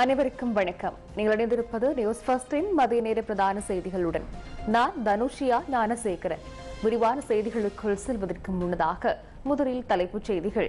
அனைவருக்கும் வணக்கம். நீங்கள் இணைந்திருப்பது நியூஸ் ஃபர்ஸ்டின் மதிய நேர பிரதான செய்திகளுடன். நான் தனுஷியா ஞானசேகரன். விரிவான செய்திகளுக்குள் செல்வதற்கு முன்னதாக முதலில் தலைப்புச் செய்திகள்.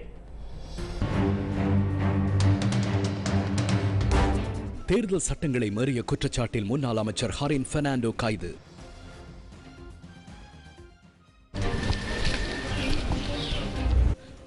தேர்தல் சட்டங்களை மீறிய குற்றச்சாட்டில் முன்னாள் அமைச்சர் ஹரின் பெர்னாண்டோ கைது.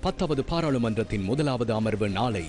பத்தாவது பாராளுமன்றத்தின் முதலாவது அமர்வு நாளை.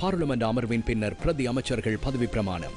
பாராளுமன்ற அமர்வின் பின்னர் பிரதி அமைச்சர்கள் பதவி பிரமாணம்.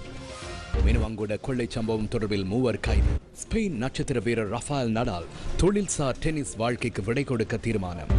மினுவங்குட கொள்ளை சம்பவம் தொடர்பில் மூவர் கைது. ஸ்பெயின் நட்சத்திர வீரர் ரஃபால் நடால் தொழில்சார் டென்னிஸ் வாழ்க்கைக்கு விடை கொடுக்க தீர்மானம்.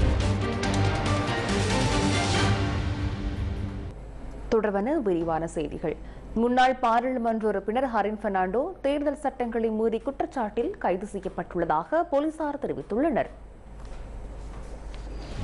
தொடர்பான விரிவான செய்திகள். முன்னாள் பாராளுமன்ற உறுப்பினர் ஹரின் பெர்னாண்டோ தேர்தல் சட்டங்களை மீறி குற்றச்சாட்டில் கைது செய்யப்பட்டுள்ளதாக போலீசார் தெரிவித்துள்ளனர்.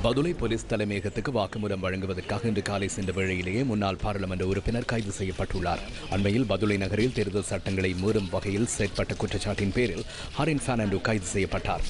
பதுளை போலீஸ் தலைமையகத்துக்கு வாக்குமூலம் வழங்குவதற்காக இன்று காலை சென்ற வேளையிலேயே முன்னாள் பாராளுமன்ற உறுப்பினர் கைது செய்யப்பட்டுள்ளார். அண்மையில் பதுளை நகரில் தேர்தல் சட்டங்களை மீறும் வகையில் செயற்பட்ட குற்றச்சாட்டின் பேரில் ஹரின் பெர்னாண்டோ கைது செய்யப்பட்டார்.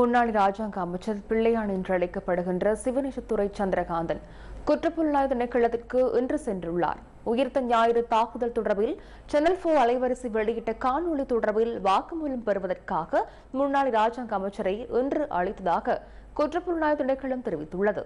முன்னாள் ராஜாங்க அமைச்சர் பிள்ளையான் என்று அழைக்கப்படுகின்ற சிவநேசத்துறை சந்திரகாந்தன் குற்றப்புலனாய்வு திணைக்களத்திற்கு இன்று சென்றுள்ளார். உயிர்த்த ஞாயிறு தாக்குதல் தொடர்பில் சேனல் போ அலைவரிசை வெளியிட்ட காணொலி தொடர்பில் வாக்குமூலம் பெறுவதற்காக முன்னாள் ராஜாங்க அமைச்சரை இன்று அழைத்ததாக குற்றப்புலனாய்வு திணைக்களம் தெரிவித்துள்ளது.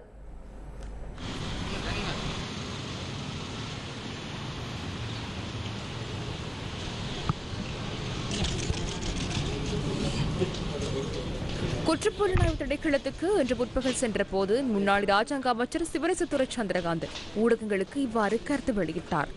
குற்றப்புலனாய்வு திணைக்களத்துக்கு இன்று முற்பகல் சென்றபோது முன்னாள் ராஜாங்க அமைச்சர் சிவனேசத்துறை சந்திரகாந்தன் ஊடகங்களுக்கு இவ்வாறு கருத்து வெளியிட்டார்.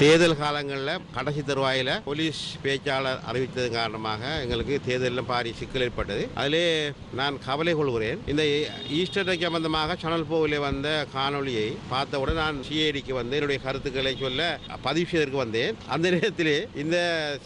தேர்தல் காலங்களில் கடைசி தருவாயில் போலீஸ் பேச்சாளர் அறிவித்தது காரணமாக எங்களுக்கு தேர்தலில் பாரி சிக்கல் ஏற்பட்டது. அதிலே நான் கவலை கொள்கிறேன். இந்த ஈஸ்டர் சம்பந்தமாக சனல் போவிலே வந்த காணொளியை பார்த்தவுடன் நான் சிஐடிக்கு வந்து என்னுடைய கருத்துக்களை சொல்ல பதிவு செய்வதற்கு வந்தேன். அந்த நேரத்திலே இந்த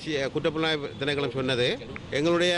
சி- குற்றப்புலனாய்வு திணைக்களம் சொன்னது எங்களுடைய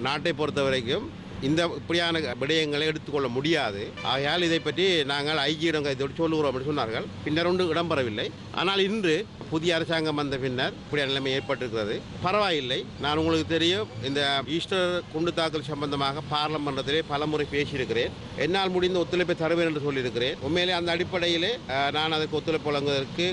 நாட்டை பொறுத்த வரைக்கும் இந்த இப்படியான விடயங்களை எடுத்துக்கொள்ள முடியாது. ஆகையால் இதை பற்றி நாங்கள் ஐஜியிடம் கைத்தோடு சொல்லுகிறோம் என்று சொன்னார்கள். பின்னர் ஒன்று இடம்பெறவில்லை. ஆனால் இன்று புதிய அரசாங்கம் வந்த பின்னர் இப்படியான நிலைமை ஏற்பட்டிருக்கிறது. பரவாயில்லை. நான் உங்களுக்கு தெரியும் இந்த ஈஸ்டர் குண்டு தாக்கல் சம்பந்தமாக பாராளுமன்றத்திலே பலமுறை பேசியிருக்கிறேன். என்னால் முடிந்த ஒத்துழைப்பை தருவேன் என்று சொல்லியிருக்கிறேன். உண்மையிலே அந்த அடிப்படையிலே நான் அதற்கு ஒத்துழைப்பு வழங்குவதற்கு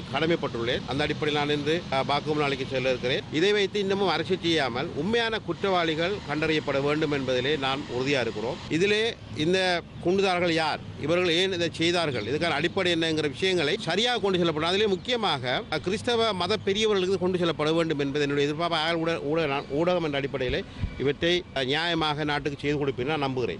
கடமைப்பட்டுள்ளேன். அந்த அடிப்படையில் நான் இன்று பாக்கும் நாளைக்கு செல்ல இருக்கிறேன். இதை வைத்து இன்னமும் அரசியல் செய்யாமல் உண்மையான குற்றவாளிகள் கண்டறியப்பட வேண்டும் என்பதிலே நான் உறுதியாக இருக்கிறோம். இதிலே இந்த குண்டுதாரர்கள் யார்? இவர்கள் ஏன் இதை செய்தார்கள்? இதுக்கான அடிப்படை என்னங்கிற விஷயங்களை சரியாக கொண்டு செல்லப்படும். அதிலே முக்கியமாக கிறிஸ்தவ மத பெரியவர்களுக்கு கொண்டு செல்லப்பட வேண்டும் என்பது என்னுடைய எதிர்பார்ப்பு. ஊடக ஊடகம் என்ற அடிப்படையில் இவற்றை நியாயமாக நாட்டுக்கு செய்து கொடுப்பேன் நான் நம்புகிறேன்.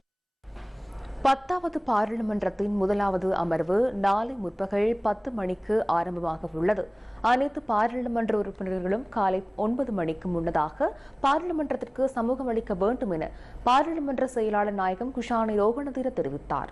பத்தாவது பாராளுமன்றத்தின் முதலாவது அமர்வு நாளை முற்பகல் பத்து மணிக்கு ஆரம்பமாக உள்ளது. அனைத்து பாராளுமன்ற உறுப்பினர்களும் காலை ஒன்பது மணிக்கு முன்னதாக பாராளுமன்றத்திற்கு சமூகம் அளிக்க வேண்டும் என பாராளுமன்ற செயலாளர் நாயகம் குஷானி ரோகணதீர தெரிவித்தார்.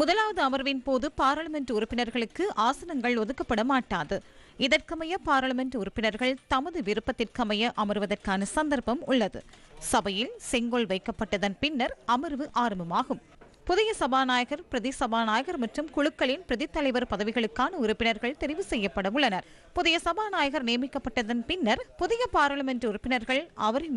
முதலாவது அமர்வின் போது பாராளுமன்ற உறுப்பினர்களுக்கு ஆசனங்கள் ஒதுக்கப்பட மாட்டாது. இதற்கமைய பாராளுமன்ற உறுப்பினர்கள் தமது விருப்பத்திற்கமைய அமர்வதற்கான சந்தர்ப்பம் உள்ளது. சபையில் செங்கோல் வைக்கப்பட்டதன் பின்னர் அமர்வு ஆரம்பமாகும். புதிய சபாநாயகர் பிரதி சபாநாயகர் மற்றும் குழுக்களின் பிரதி தலைவர் பதவிகளுக்கான உறுப்பினர்கள் தெரிவு செய்யப்பட உள்ளனர். புதிய சபாநாயகர் நியமிக்கப்பட்டதன் பின்னர் புதிய பாராளுமன்ற உறுப்பினர்கள் அவரின்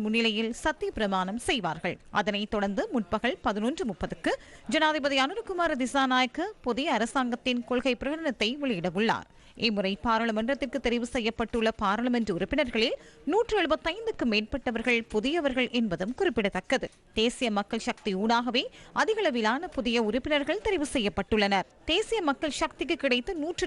முன்னிலையில் சத்திய பிரமாணம் செய்வார்கள். அதனைத் தொடர்ந்து முற்பகல் பதினொன்று முப்பதுக்கு ஜனாதிபதி அனுரகுமார திசாநாயக்க புதிய அரசாங்கத்தின் கொள்கை பிரகடனத்தை வெளியிடவுள்ளார் இம்முறை பாராளுமன்றத்திற்கு தெரிவு செய்யப்பட்டுள்ள பாராளுமன்ற உறுப்பினர்களில் நூற்று எழுபத்தைந்துக்கு மேற்பட்டவர்கள் புதியவர்கள் என்பதும் குறிப்பிடத்தக்கது. தேசிய மக்கள் சக்தி ஊடாகவே அதிகளவிலான புதிய உறுப்பினர்கள் தெரிவு செய்யப்பட்டுள்ளனர். தேசிய மக்கள் சக்திக்கு கிடைத்த நூற்று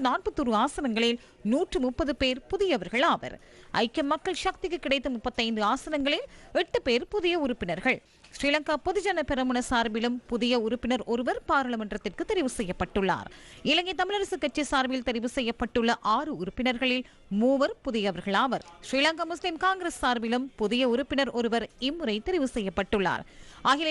நாற்பத்தொரு ஆசனங்களில் நூற்று முப்பது பேர் புதியவர்கள் ஆவர். ஐக்கிய மக்கள் சக்திக்கு கிடைத்த முப்பத்தைந்து ஆசனங்களில் எட்டு பேர் புதிய உறுப்பினர்கள். ஸ்ரீலங்கா பொதுஜன பெருமன சார்பிலும் புதிய உறுப்பினர் ஒருவர் பாராளுமன்றத்திற்கு தெரிவு செய்யப்பட்டுள்ளார். இலங்கை தமிழரசு கட்சி சார்பில் தெரிவு செய்யப்பட்டுள்ள ஆறு உறுப்பினர்களில் மூவர் புதியவர்களாவர். ஸ்ரீலங்கா முஸ்லிம் காங்கிரஸ் சார்பிலும் புதிய உறுப்பினர் ஒருவர் இம்முறை தெரிவு செய்யப்பட்டுள்ளார். அகில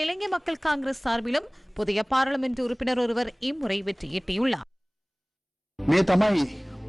இலங்கை மக்கள் காங்கிரஸ் சார்பிலும் புதிய பாராளுமன்ற உறுப்பினர் ஒருவர் இம்முறை வெற்றியீட்டியுள்ளார்.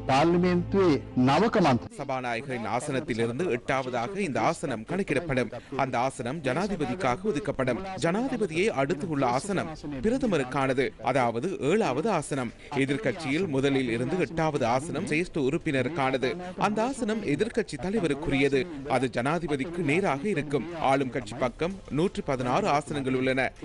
பார்லிமென்ட்ரி நவகமந்த் சபாநாயகரின் ஆசனத்திலிருந்து எட்டாவதாக இந்த ஆசனம் கணக்கிடப்படும். அந்த ஆசனம் ஜனாதிபதிக்காக ஒதுக்கப்படும். ஜனாதிபதியை அடுத்து உள்ள ஆசனம் பிரதமருக்கானது. அதாவது ஏழாவது ஆசனம். எதிர்கட்சியில் முதலில் இருந்து எட்டாவது ஆசனம் சிரேஷ்ட உறுப்பினருக்கானது. அந்த ஆசனம் எதிர்கட்சி தலைவருக்குரியது. அது ஜனாதிபதிக்கு நேராக இருக்கும். ஆளும் கட்சி பக்கம் நூற்றி பதினாறு ஆசனங்கள் உள்ளன.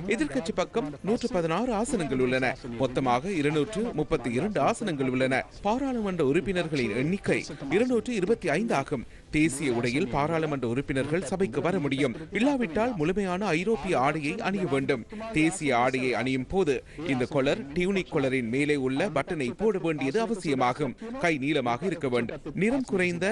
எதிர்கட்சி பக்கம் நூற்று பதினாறு ஆசனங்கள் உள்ளன. மொத்தமாக இருநூற்று முப்பத்தி இரண்டு ஆசனங்கள் உள்ளன. பாராளுமன்ற உறுப்பினர்களின் எண்ணிக்கை இருநூற்று இருபத்தி ஐந்து ஆகும். தேசிய உடையில் பாராளுமன்ற உறுப்பினர்கள் சபைக்கு வர முடியும். இல்லாவிட்டால் முழுமையான ஐரோப்பிய ஆடையை அணிய வேண்டும். தேசிய ஆடையை அணியும் போது இந்த கொலர் டியூனிக் கொலரின் மேலே உள்ள பட்டனை போட வேண்டியது அவசியமாகும். கை நீளமாக இருக்க வேண்டும். நிறம் குறைந்த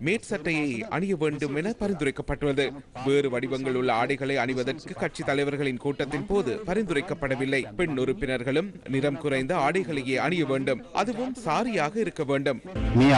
மேற்சட்டையை அணிய வேண்டும் என பரிந்துரைக்கப்பட்டுள்ளது. வேறு வடிவங்கள் உள்ள ஆடைகளை அணிவதற்கு கட்சி தலைவர்களின் கூட்டத்தின் போது பரிந்துரைக்கப்படவில்லை. பெண் உறுப்பினர்களும் நிறம் குறைந்த ஆடைகளையே அணிய வேண்டும். அதுவும் சாரியாக இருக்க வேண்டும். මේ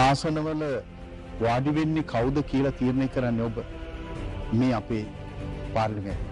ආසනවල වාඩිවෙන්නේ කවුද කියලා තීරණය කරන්න ඔබ? මේ අපේ පාර්ලිමේ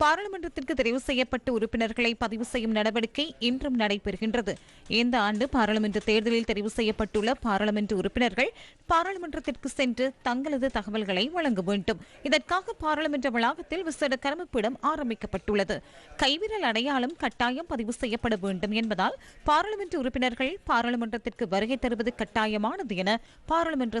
பாராளுமன்றத்திற்கு தெரிவு செய்யப்பட்ட உறுப்பினர்களை பதிவு செய்யும் நடவடிக்கை இன்றும் நடைபெறுகின்றது. இந்த ஆண்டு பாராளுமன்ற தேர்தலில் தெரிவு செய்யப்பட்டுள்ள பாராளுமன்ற உறுப்பினர்கள் பாராளுமன்றத்திற்கு சென்று தங்களது தகவல்களை வழங்க வேண்டும். இதற்காக பாராளுமன்ற வளாகத்தில் விசேட கருமப்பிடம் ஆரம்பிக்கப்பட்டுள்ளது. கைவிரல் அடையாளம் கட்டாயம் பதிவு செய்யப்பட வேண்டும் என்பதால் பாராளுமன்ற உறுப்பினர்கள் பாராளுமன்றத்திற்கு வருகை தருவது கட்டாயமானது என பாராளுமன்ற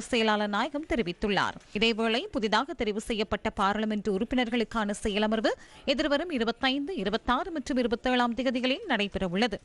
செயலாளர் நாயகம் தெரிவித்துள்ளார். இதேவேளை புதிதாக தெரிவு செய்யப்பட்ட பாராளுமன்ற உறுப்பினர்களுக்கான செயலமர்வு எதிர்வரும் இருபத்தைந்து இருபத்தாறு மற்றும் இருபத்தேழாம் தேதிகளில் நடைபெறவுள்ளது.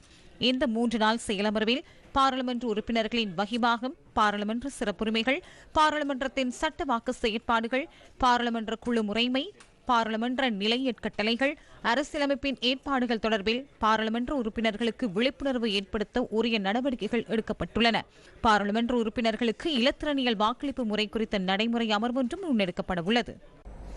இந்த மூன்று நாள் செயலமர்வில் பாராளுமன்ற உறுப்பினர்களின் வகிபாகம் பாராளுமன்ற சிறப்புரிமைகள் பாராளுமன்றத்தின் சட்ட வாக்கு செயற்பாடுகள் பாராளுமன்ற குழு முறைமை பாராளுமன்ற நிலையற்கட்டளைகள் அரசியலமைப்பின் ஏற்பாடுகள் தொடர்பில் பாராளுமன்ற உறுப்பினர்களுக்கு விழிப்புணர்வு ஏற்படுத்த உரிய நடவடிக்கைகள் எடுக்கப்பட்டுள்ளன. பாராளுமன்ற உறுப்பினர்களுக்கு இலத்திரனியல் வாக்களிப்பு முறை குறித்த நடைமுறை அமர்வொன்றும் முன்னெடுக்கப்பட உள்ளது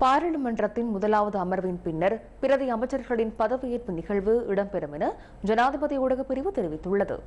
பாராளுமன்றத்தின் முதலாவது அமர்வின் பின்னர் பிரதி அமைச்சர்களின் பதவியேற்பு நிகழ்வு இடம்பெறும் என ஜனாதிபதி ஊடகப் பிரிவு தெரிவித்துள்ளது.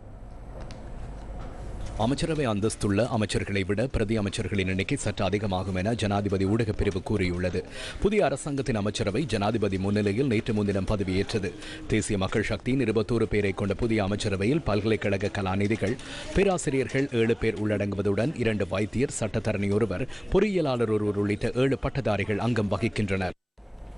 அமைச்சரவை அந்தஸ்துள்ள அமைச்சர்களை விட பிரதி அமைச்சர்களின் எண்ணிக்கை சற்று அதிகமாகும் என ஜனாதிபதி ஊடகப் பிரிவு கூறியுள்ளது. புதிய அரசாங்கத்தின் அமைச்சரவை ஜனாதிபதி முன்னிலையில் நேற்று முன்தினம் பதவியேற்றது. தேசிய மக்கள் சக்தியின் இருபத்தோரு பேரை கொண்ட புதிய அமைச்சரவையில் பல்கலைக்கழக கலாநிதிகள் பேராசிரியர்கள் ஏழு பேர் உள்ளடங்குவதுடன் இரண்டு வைத்தியர் சட்டத்தரணி ஒருவர் பொறியியலாளர் ஒருவர் உள்ளிட்ட ஏழு பட்டதாரிகள் அங்கம் வகிக்கின்றனர்.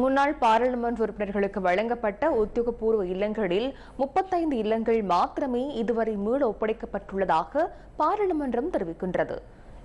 முன்னாள் பாராளுமன்ற உறுப்பினர்களுக்கு வழங்கப்பட்ட உத்தியோகபூர்வ இல்லங்களில் முப்பத்தைந்து இல்லங்கள் மாத்திரமே இதுவரை மீள ஒப்படைக்கப்பட்டுள்ளதாக பாராளுமன்றம் தெரிவிக்கின்றது.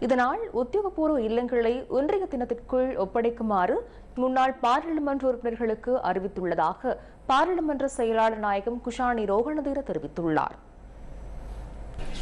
இதனால் உத்தியோகபூர்வ இல்லங்களை இன்றைய தினத்திற்குள் ஒப்படைக்குமாறு முன்னாள் பாராளுமன்ற உறுப்பினர்களுக்கு அறிவித்துள்ளதாக பாராளுமன்ற செயலாளர் நாயகம் குஷானி ரோகணதீர தெரிவித்துள்ளார்.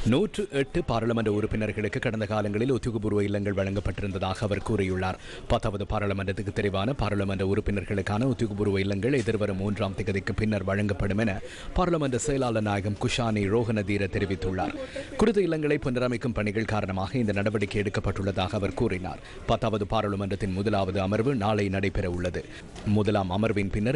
நூற்று எட்டு பாராளுமன்ற உறுப்பினர்களுக்கு கடந்த காலங்களில் உத்தியோகபூர்வ இல்லங்கள் வழங்கப்பட்டிருந்ததாக அவர் கூறியுள்ளார். பத்தாவது பாராளுமன்றத்துக்கு தெரிவான பாராளுமன்ற உறுப்பினர்களுக்கான உத்தியோகபூர்வ இல்லங்கள் எதிர்வரும் மூன்றாம் தேதிக்கு பின்னர் வழங்கப்படும் என பாராளுமன்ற செயலாளர் நாயகம் குஷானி ரோஹனதீர தெரிவித்துள்ளார். குறித்த இல்லங்களை புனரமைக்கும் பணிகள் காரணமாக இந்த நடவடிக்கை எடுக்கப்பட்டுள்ளதாக அவர் கூறினார். பத்தாவது பாராளுமன்றத்தின் முதலாவது அமர்வு நாளை நடைபெற உள்ளது முதலாம் அமர்வின் பின்னர்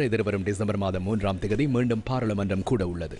எதிர்வரும் டிசம்பர் மாதம் மூன்றாம் தேதி மீண்டும் பாராளுமன்றம் கூட உள்ளது.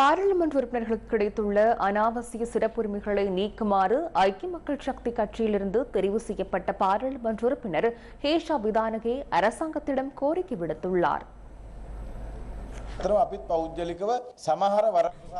பாராளுமன்ற உறுப்பினர்களுக்கு கிடைத்துள்ள அனாவசிய சிறப்புரிமைகளை நீக்குமாறு ஐக்கிய மக்கள் சக்தி கட்சியிலிருந்து தெரிவு செய்யப்பட்ட பாராளுமன்ற உறுப்பினர் ஹேஷா விதானகே அரசாங்கத்திடம் கோரிக்கை விடுத்துள்ளார்.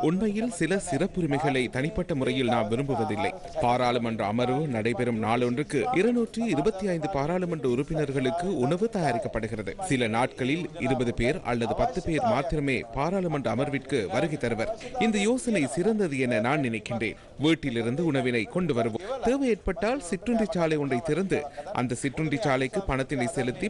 உண்மையில் சில சிறப்புரிமைகளை தனிப்பட்ட முறையில் நாம் விரும்புவதில்லை. பாராளுமன்ற அமர்வு நடைபெறும் நாளொன்றுக்கு இருநூற்றி இருபத்தி ஐந்து பாராளுமன்ற உறுப்பினர்களுக்கு உணவு தயாரிக்கப்படுகிறது. சில நாட்களில் இருபது பேர் அல்லது பத்து பேர் மாத்திரமே பாராளுமன்ற அமர்விற்கு வருகை தருவர். இந்த யோசனை சிறந்தது என நான் நினைக்கின்றேன். வீட்டிலிருந்து உணவினை கொண்டு வருவோம். தேவை ஏற்பட்டால் சிற்றுண்டி சாலை ஒன்றை திறந்து அந்த சிற்றுண்டி சாலைக்கு பணத்தினை செலுத்தி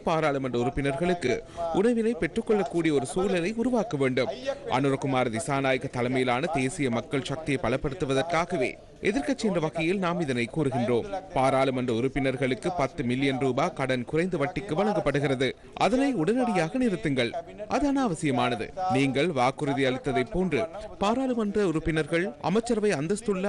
பாராளுமன்ற உறுப்பினர்களுக்கு உணவினை பெற்றுக்கொள்ளக்கூடிய ஒரு சூழலை உருவாக்க வேண்டும். அனுரகுமார் திசாநாயக்க தலைமையிலான தேசிய மக்கள் சக்தியை பலப்படுத்துவதற்காகவே எதிர்க்கட்சி என்ற வகையில் நாம் இதனை கூறுகின்றோம். பாராளுமன்ற உறுப்பினர்களுக்கு பத்து மில்லியன் ரூபாய் கடன் குறைந்த வட்டிக்கு வழங்கப்படுகிறது. அதனை உடனடியாக நிறுத்துங்கள். அது அனாவசியமானது. நீங்கள் வாக்குறுதி அளித்ததை போன்று பாராளுமன்ற உறுப்பினர்கள் அமைச்சரவை அந்தஸ்துள்ள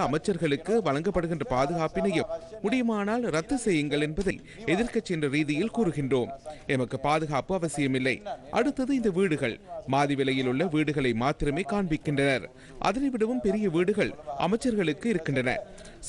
அமைச்சர்களுக்கு வழங்கப்படுகின்ற பாதுகாப்பினையும் முடியுமானால் ரத்து செய்யுங்கள் என்பதை எதிர்க்கட்சி என்ற ரீதியில் கூறுகின்றோம். எமக்கு பாதுகாப்பு அவசியமில்லை. அடுத்தது இந்த வீடுகள். மாதி விலையில் உள்ள வீடுகளை மாத்திரமே காண்பிக்கின்றனர். அதனை விடவும் பெரிய வீடுகள் அமைச்சர்களுக்கு இருக்கின்றன.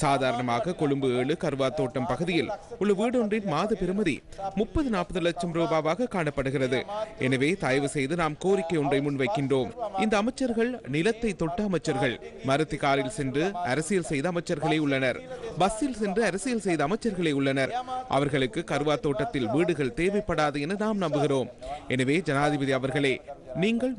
சாதாரணமாக கொழும்பு ஏழு கருவாத்தோட்டம் பகுதியில் உள்ள வீடொன்றின் மாத பெறுமதி முப்பது நாற்பது லட்சம் ரூபாவாக காணப்படுகிறது. எனவே தயவு செய்து நாம் கோரிக்கை ஒன்றை முன்வைக்கின்றோம். இந்த அமைச்சர்கள் நிலத்தை தொட்ட அமைச்சர்கள். மருத்தி காரில் சென்று அரசியல் செய்த அமைச்சர்களே உள்ளனர். பஸ்ஸில் சென்று அரசியல் செய்த அமைச்சர்களே உள்ளனர். அவர்களுக்கு கருவாத்தோட்டத்தில் வீடுகள் தேவைப்படாது என நாம் நம்புகிறோம். எனவே ஜனாதிபதி அவர்களே நீங்கள்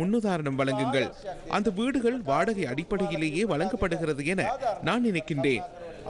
முன்னுதாரணம் வழங்குங்கள். அந்த வீடுகள் வாடகை அடிப்படையிலேயே வழங்கப்படுகிறது என நான் நினைக்கின்றேன்.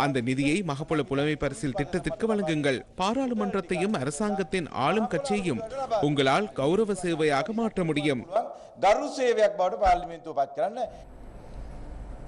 அந்த நிதியை மகப்புல புலமை திட்டத்திற்கு வழங்குங்கள். பாராளுமன்றத்தையும் அரசாங்கத்தின் ஆளும் கட்சியையும் உங்களால் கௌரவ சேவையாக மாற்ற முடியும்.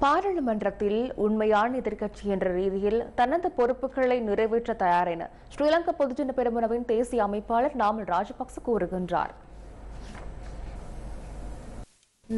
பாராளுமன்றத்தில் உண்மையான எதிர்கட்சி என்ற ரீதியில் தனது பொறுப்புகளை நிறைவேற்ற தயார் என ஸ்ரீலங்கா பொதுஜன பெருமனவின் தேசிய அமைப்பாளர் நாமல் ராஜபக்ச கூறுகின்றார்.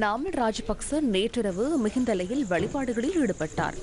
நாமல் ராஜபக்ச நேற்றிரவு மிகுந்தலையில் வழிபாடுகளில் ஈடுபட்டார்.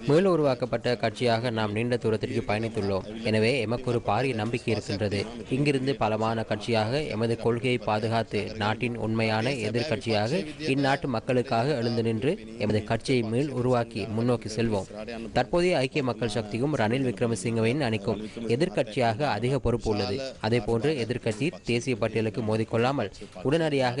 மீளுருவாக்கப்பட்ட கட்சியாக நாம் நீண்ட தூரத்திற்கு பயணித்துள்ளோம். எனவே எமக்கு ஒரு பாரிய நம்பிக்கை இருக்கின்றது. இங்கிருந்து பலமான கட்சியாக எமது கொள்கையை பாதுகாத்து நாட்டின் உண்மையான எதிர்கட்சியாக இந்நாட்டு மக்களுக்காக எழுந்து நின்று எமது கட்சியை மீள் உருவாக்கி முன்னோக்கி செல்வோம். தற்போதைய ஐக்கிய மக்கள் சக்தியும் ரணில் விக்ரமசிங்கவின் அணிக்கும் எதிர்கட்சியாக அதிக பொறுப்பு உள்ளது. அதே போன்று எதிர்கட்சி தேசிய பட்டியலுக்கு மோதிக்கொள்ளாமல் உடனடியாக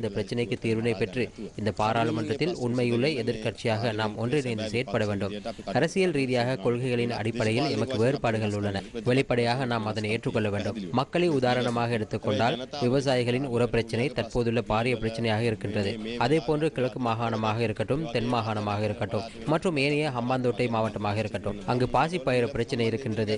இந்த பிரச்சனைக்கு தீர்வினை பெற்று இந்த பாராளுமன்றத்தில் உண்மையுள்ள எதிர்கட்சியாக நாம் ஒன்றிணைந்து செயற்பட வேண்டும். அரசியல் ரீதியாக கொள்கைகளின் அடிப்படையில் எமக்கு வேறுபாடுகள் உள்ளன. வெளிப்படையாக நாம் அதனை ஏற்றுக்கொள்ள வேண்டும். மக்களை உதாரணமாக எடுத்துக்கொண்டால் விவசாயிகளின் உர பிரச்சினை தற்போதுள்ள பாரிய பிரச்சனையாக இருக்கின்றது. அதே போன்று கிழக்கு மாகாணமாக இருக்கட்டும் தென் மாகாணமாக இருக்கட்டும் மற்றும் ஏனைய ஹம்பாந்தோட்டை மாவட்டமாக இருக்கட்டும். அங்கு பாசிப்பயிறு பிரச்சனை இருக்கின்றது.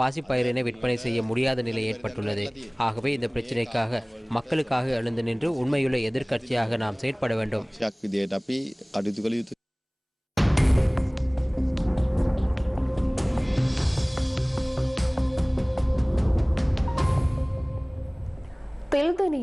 பாசிப்பயிரினை விற்பனை செய்ய முடியாத நிலை ஏற்பட்டுள்ளது. ஆகவே இந்த பிரச்சினைக்காக மக்களுக்காக எழுந்து நின்று உண்மையுள்ள எதிர்க்கட்சியாக நாம் செயற்பட வேண்டும்.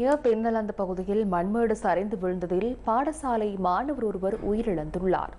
அருகே பெண்ணலந்த பகுதியில் மண்மேடு சரிந்து விழுந்ததில் பாடசாலை மாணவர் ஒருவர் உயிரிழந்துள்ளார்.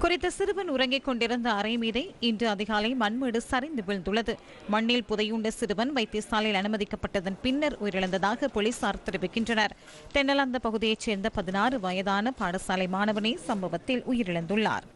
குறித்த சிறுவன் உறங்கிக் கொண்டிருந்த அறை மீதே இன்று அதிகாலை மண்மேடு சரிந்து விழுந்துள்ளது. மண்ணில் புதையுண்ட சிறுவன் வைத்தியசாலையில் அனுமதிக்கப்பட்டதன் பின்னர் உயிரிழந்ததாக போலீசார் தெரிவிக்கின்றனர். தென்னலந்த பகுதியைச் சேர்ந்த பதினாறு வயதான பாடசாலை மாணவனே சம்பவத்தில் உயிரிழந்துள்ளார்.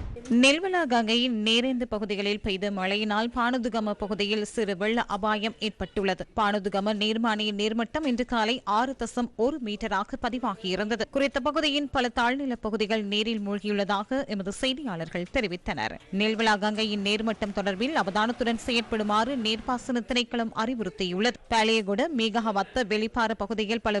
நெல்வலா கங்கையின் நேரேந்து பகுதிகளில் பெய்த மழையினால் பானுதுகம பகுதியில் சிறு வெள்ள அபாயம் ஏற்பட்டுள்ளது. பானுதுகம நீர்மானியின் நீர்மட்டம் இன்று காலை ஆறு தசம் ஒரு மீட்டராக பதிவாகியிருந்தது. குறித்த பகுதியின் பல தாழ்நில பகுதிகள் நீரில் மூழ்கியுள்ளதாக எமது செய்தியாளர்கள் தெரிவித்தனர். நெல்வலா கங்கையின் நீர்மட்டம் தொடர்பில் அவதானத்துடன் செயற்படுமாறு நீர்ப்பாசன திணைக்களம் அறிவுறுத்தியுள்ளது. பாலியகுட மேகஹவத்த வெளிப்பார பகுதியில் பல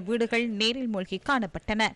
வீடுகள் நீரில் மூழ்கி காணப்பட்டன.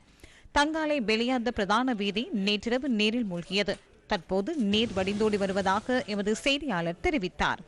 தங்காலை வெளியாந்த பிரதான வீதி நேற்றிரவு நீரில் மூழ்கியது. தற்போது நீர் வடிந்தோடி வருவதாக எமது செய்தியாளர் தெரிவித்தார்.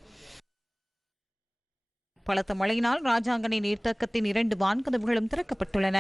பலத்த மழையினால் ராஜாங்கனை நீர்த்தக்கத்தின் இரண்டு வான்கதவுகளும் திறக்கப்பட்டுள்ளன.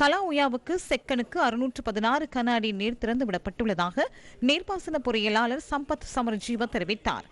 கலா உயாவுக்கு செக்கனுக்கு அறுநூற்று பதினாறு கன அடி நீர் திறந்துவிடப்பட்டுள்ளதாக நீர்ப்பாசன பொறியியலாளர் சம்பத் சமரஜீவ தெரிவித்தார்.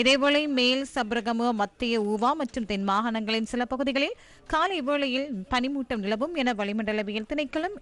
இதேவேளை மேல் சப்ரகம மத்திய ஊவா மற்றும் தென் மாகாணங்களின் சில பகுதிகளில் காலை வேளையில் பனிமூட்டம் நிலவும் என வளிமண்டலவியல் திணைக்களம்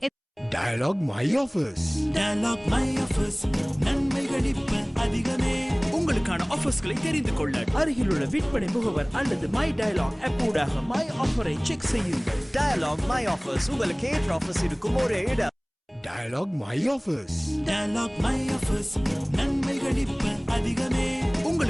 Dialog my offers Dialog my offers நன்மைகள் இப்ப அதிகமே. உங்களுக்கான ஆஃபர்ஸ்களை தெரிந்து கொள்ள அருகில் உள்ள விற்பனை முகவர் அல்லது மை டயலாக் ஆப் ஊடாக மை ஆஃபரை செக் செய்யுங்கள். டயலாக் மை ஆஃபர்ஸ் உங்களுக்கு ஏற்ற ஆஃபர்ஸ் இருக்கும் ஒரே இடம். Dialog my offers Dialog my offers நன்மைகள் இப்ப அதிகமே.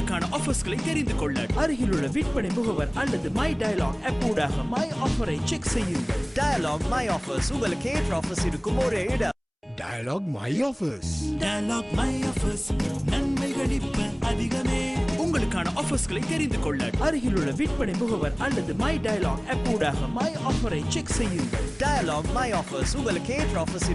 உங்களுக்கான ஆஃபர்ஸ்களை தெரிந்து கொள்ள அருகில் உள்ள விற்பனை முகவர் அல்லது மை டயலாக் ஆப் ஊடாக மை ஆஃபரை செக் செய்யுங்கள். டயலாக் மை ஆஃபர்ஸ் உங்களுக்கு ஏற்ற ஆஃபர்ஸ் இருக்கும் ஒரே இடம். Dialog my offers Dialog my offers நன்மைகள் இப்ப அதிகமே. உங்களுக்கான ஆஃபர்ஸ்களை தெரிந்து கொள்ள அருகில் உள்ள விற்பனை முகவர் அல்லது மை டயலாக் ஆப் ஊடாக மை ஆஃபரை செக் செய்யுங்கள். டயலாக் மை ஆஃபர்ஸ் உங்களுக்கு ஏற்ற ஆஃபர்ஸ்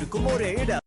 இருக்கும் ஒரே இடம்.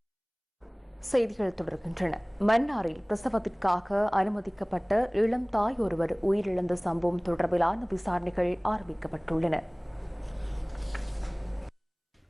செய்திகள் தொடர்கின்றன. மன்னாரில் பிரசவத்திற்காக அனுமதிக்கப்பட்ட இளம் தாய் ஒருவர் உயிரிழந்த சம்பவம் தொடர்பிலான விசாரணைகள் ஆரம்பிக்கப்பட்டுள்ளன.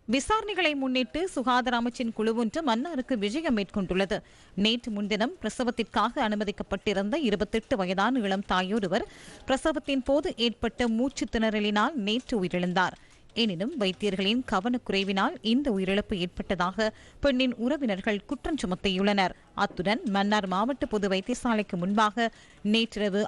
விசாரணைகளை முன்னிட்டு சுகாதார அமைச்சின் குழு ஒன்று மன்னாருக்கு விஜயம் மேற்கொண்டுள்ளது. நேற்று முன்தினம் பிரசவத்திற்காக அனுமதிக்கப்பட்டிருந்த இருபத்தெட்டு வயதான இளம் தாயொருவர் பிரசவத்தின் போது ஏற்பட்ட மூச்சு திணறலினால் நேற்று உயிரிழந்தார். எனினும் வைத்தியர்களின் கவனக்குறைவினால் இந்த உயிரிழப்பு ஏற்பட்டதாக பெண்ணின் உறவினர்கள் குற்றம் சுமத்தியுள்ளனர். அத்துடன் மன்னார் மாவட்ட பொது வைத்தியசாலைக்கு முன்பாக நேற்றிரவு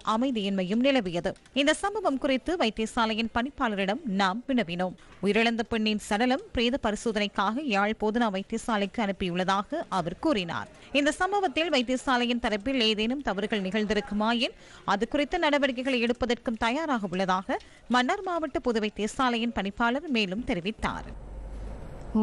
அமைதியின்மையும் நிலவியது. இந்த சம்பவம் குறித்து வைத்தியசாலையின் பணிப்பாளரிடம் நாம் வினவினோம். உயிரிழந்த பெண்ணின் சடலம் பிரேத பரிசோதனைக்காக யாழ் போதனா வைத்தியசாலைக்கு அனுப்பியுள்ளதாக அவர் கூறினார். இந்த சம்பவத்தில் வைத்தியசாலையின் தரப்பில் ஏதேனும் தவறுகள் நிகழ்ந்திருக்குமாயின் அது குறித்த நடவடிக்கைகளை எடுப்பதற்கும் தயாராக உள்ளதாக மன்னார் மாவட்ட பொது வைத்தியசாலையின் பணிப்பாளர் மேலும் தெரிவித்தார்.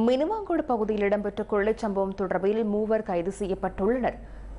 மினுவாங்கோடு பகுதியில் இடம்பெற்ற கொள்ளைச் சம்பவம் தொடர்பில் மூவர் கைது செய்யப்பட்டுள்ளனர்.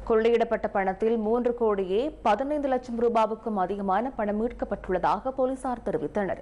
கொள்ளையிடப்பட்ட பணத்தில் மூன்று கோடியே பதினைந்து லட்சம் ரூபாவுக்கும் அதிகமான பணம் மீட்கப்பட்டுள்ளதாக போலீசார் தெரிவித்தனர்.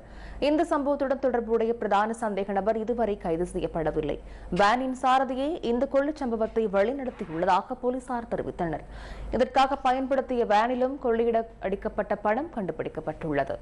இந்த சம்பவத்துடன் தொடர்புடைய பிரதான சந்தேக நபர் இதுவரை கைது செய்யப்படவில்லை. வேனின் சாரதியே இந்த கொள்ளைச் சம்பவத்தை வழிநடத்தியுள்ளதாக போலீசார் தெரிவித்தனர். இதற்காக பயன்படுத்திய வேனிலும் கொள்ளையிட அடிக்கப்பட்ட பணம் கண்டுபிடிக்கப்பட்டுள்ளது.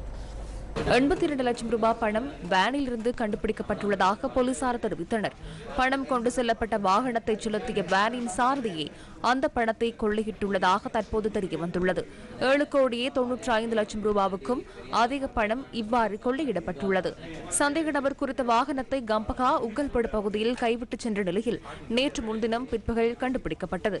எண்பத்தி இரண்டு லட்சம் ரூபாய் பணம் வேனில் இருந்து கண்டுபிடிக்கப்பட்டுள்ளதாக போலீசார் தெரிவித்தனர். பணம் கொண்டு செல்லப்பட்ட வாகனத்தை செலுத்திய வேனின் சாரதியை அந்த பணத்தை கொள்ளையிட்டுள்ளதாக தற்போது தெரியவந்துள்ளது. ஏழு கோடியே தொன்னூற்றி ஐந்து லட்சம் ரூபாவுக்கும் அதிக பணம் இவ்வாறு கொள்ளையிடப்பட்டுள்ளது. சந்தேக நபர் குறித்த வாகனத்தை கம்பகா உக்கல்படு பகுதியில் கைவிட்டு சென்ற நிலையில் நேற்று முன்தினம் பிற்பகல் கண்டுபிடிக்கப்பட்டது.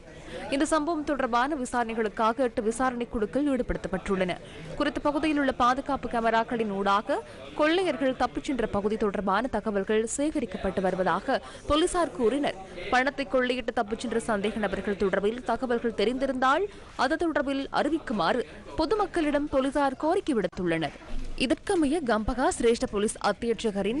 இந்த சம்பவம் தொடர்பான விசாரணைகளுக்காக எட்டு விசாரணை குழுக்கள் ஈடுபடுத்தப்பட்டுள்ளன. குறித்த பகுதியில் உள்ள பாதுகாப்பு கேமராக்களின் ஊடாக கொள்ளையர்கள் தப்பிச் சென்ற பகுதி தொடர்பான தகவல்கள் சேகரிக்கப்பட்டு வருவதாக போலீசார் கூறினர். பணத்தை கொள்ளையிட்டு தப்பிச் சென்ற சந்தேக நபர்கள் தொடர்பில் தகவல்கள் தெரிந்திருந்தால் அது தொடர்பில் அறிவிக்குமாறு பொதுமக்களிடம் போலீசார் கோரிக்கை விடுத்துள்ளனர். இதற்கமைய கம்பகா சிரேஷ்ட போலீஸ் அத்தியட்சகரின்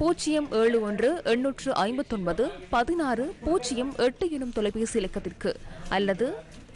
பூஜ்ஜியம் ஏழு ஒன்று எண்ணூற்று ஐம்பத்தொன்பது பதினாறு பூஜ்ஜியம் எட்டு எனும் தொலைபேசி இலக்கத்திற்கு அல்லது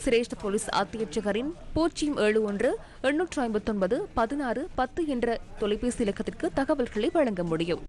சிரேஷ்ட போலீஸ் அத்தியட்சகரின் பூஜ்ஜியம் ஏழு ஒன்று எண்ணூற்று ஐம்பத்தொன்பது பதினாறு பத்து என்ற தொலைபேசி இலக்கத்திற்கு தகவல்களை வழங்க முடியும்.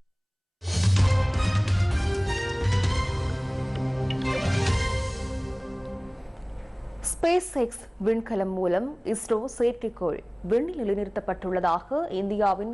ஸ்பேஸ் எக்ஸ் விண்கலம் மூலம் இஸ்ரோ செயற்கைக்கோள் விண்ணில் நிலைநிறுத்தப்பட்டுள்ளதாக இந்தியாவின்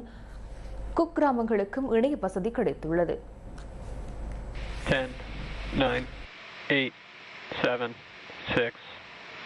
குக்கிராமங்களுக்கும் இணைய வசதி கிடைத்துள்ளது 10, 9, 8, 7, 6,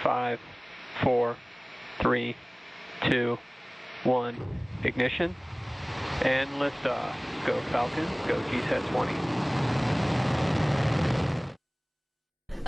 5, 4, 3, 2, 1. Ignition and liftoff. Go Falcon, go GSAT 20.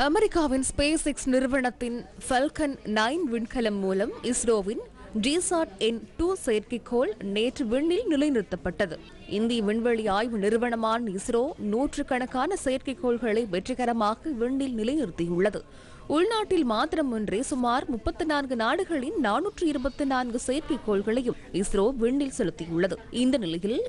அமெரிக்காவின் ஸ்பேஸ் எக்ஸ் நிறுவனத்தின் ஃபல்கன் நைன் விண்கலம் மூலம் இஸ்ரோவின் ஜிசாட் என் டூ செயற்கைக்கோள் நேற்று விண்ணில் நிலைநிறுத்தப்பட்டது. இந்திய விண்வெளி ஆய்வு நிறுவனமான இஸ்ரோ நூற்றுக்கணக்கான செயற்கைக்கோள்களை வெற்றிகரமாக விண்ணில் நிலைநிறுத்தியுள்ளது. உள்நாட்டில் மாத்திரமொன்றே சுமார் முப்பத்தி நான்கு நாடுகளின் நானூற்று இருபத்தி நான்கு செயற்கைக்கோள்களையும் இஸ்ரோ விண்ணில் செலுத்தியுள்ளது. இந்த நிலையில்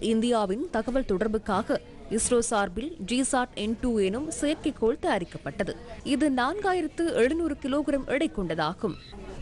இந்தியாவின் தகவல் தொடர்புக்காக இஸ்ரோ சார்பில் ஜிசாட் என் டூ எனும் செயற்கைக்கோள் தயாரிக்கப்பட்டது. இது நான்காயிரத்து எழுநூறு கிலோகிராம் எடை கொண்டதாகும்.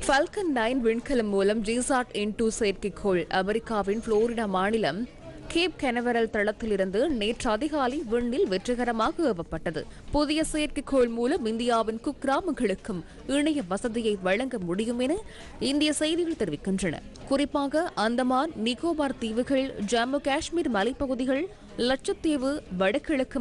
ஃபல்கன் நைன் விண்கலம் மூலம் ஜிசாட் என் டூ செயற்கைக்கோள் அமெரிக்காவின் புளோரிடா மாநிலம் கேப் கெனவரல் தளத்திலிருந்து நேற்று அதிகாலை விண்ணில் வெற்றிகரமாக ஏவப்பட்டது. புதிய செயற்கைக்கோள் மூலம் இந்தியாவின் குக்கிராமங்களுக்கும் இணைய வசதியை வழங்க முடியும் என இந்திய செய்திகள் தெரிவிக்கின்றன. குறிப்பாக அந்தமான் நிக்கோபார் தீவுகள் ஜம்மு காஷ்மீர் மலைப்பகுதிகள் லட்சத்தீவு வடகிழக்கு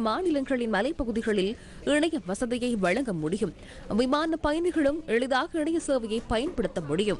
மாநிலங்களின் மலைப்பகுதிகளில் இணைய வசதியை வழங்க முடியும். விமான பயணிகளும் எளிதாக இணைய சேவையை பயன்படுத்த முடியும்.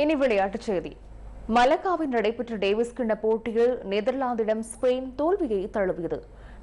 இனி விளையாட்டுச் செய்தி. மலக்காவில் நடைபெற்ற டேவிஸ் கிண்ண போட்டியில் நெதர்லாந்திடம் ஸ்பெயின் தோல்வியை தழுவியது.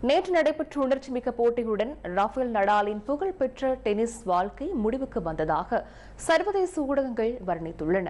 நேற்று நடைபெற்ற உணர்ச்சிமிக்க போட்டியுடன் ரஃபேல் நடாலின் புகழ்பெற்ற டென்னிஸ் வாழ்க்கை முடிவுக்கு வந்ததாக சர்வதேச ஊடகங்கள் வர்ணித்துள்ளன.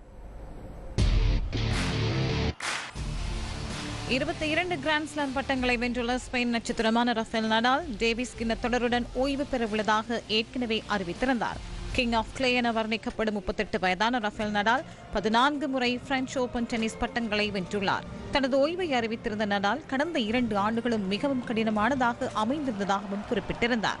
இருபத்தி இரண்டு கிராண்ட்ஸ்லாம் பட்டங்களை வென்றுள்ள ஸ்பெயின் நட்சத்திரமான ரஃபேல் நடால் டேவிஸ் கிண்ண தொடருடன் ஓய்வு பெறவுள்ளதாக ஏற்கனவே அறிவித்திருந்தார். கிங் ஆஃப் கிளே என வர்ணிக்கப்படும் முப்பத்தெட்டு வயதான ரஃபேல் நடால் பதினான்கு முறை பிரெஞ்சு ஓபன் டென்னிஸ் பட்டங்களை வென்றுள்ளார். தனது ஓய்வை அறிவித்திருந்த நடால் கடந்த இரண்டு ஆண்டுகளும் மிகவும் கடினமானதாக அமைந்திருந்ததாகவும் குறிப்பிட்டிருந்தார்.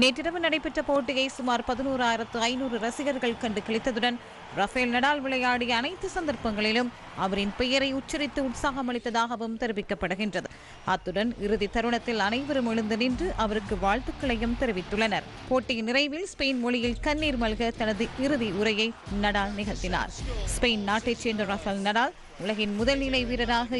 நேற்றிரவு நடைபெற்ற போட்டியை சுமார் பதினோராயிரத்து ஐநூறு ரசிகர்கள் கண்டு கிழித்ததுடன் ரஃபேல் நடால் விளையாடிய அனைத்து சந்தர்ப்பங்களிலும் அவரின் பெயரை உச்சரித்து உற்சாகம் அளித்ததாகவும் தெரிவிக்கப்படுகின்றது. அத்துடன் இறுதி தருணத்தில் அனைவரும் எழுந்து நின்று அவருக்கு வாழ்த்துக்களையும் தெரிவித்துள்ளனர். போட்டியின் நிறைவில் ஸ்பெயின் மொழியில் கண்ணீர் மல்க தனது இறுதி உரையை நடால் நிகழ்த்தினார். ஸ்பெயின் நாட்டைச் சேர்ந்த ரஃபேல் நடால் உலகின் முதல் நிலை வீரராக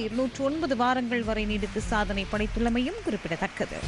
இருநூற்று ஒன்பது வாரங்கள் வரை நீடித்து சாதனை படைத்துள்ளமையும் குறிப்பிடத்தக்கது.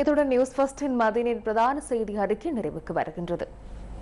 இத்துடன் நியூஸ் ஃபர்ஸ்டின் மதியின் பிரதான செய்தி அறிக்கை நிறைவுக்கு வருகின்றது.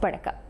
வணக்கம்.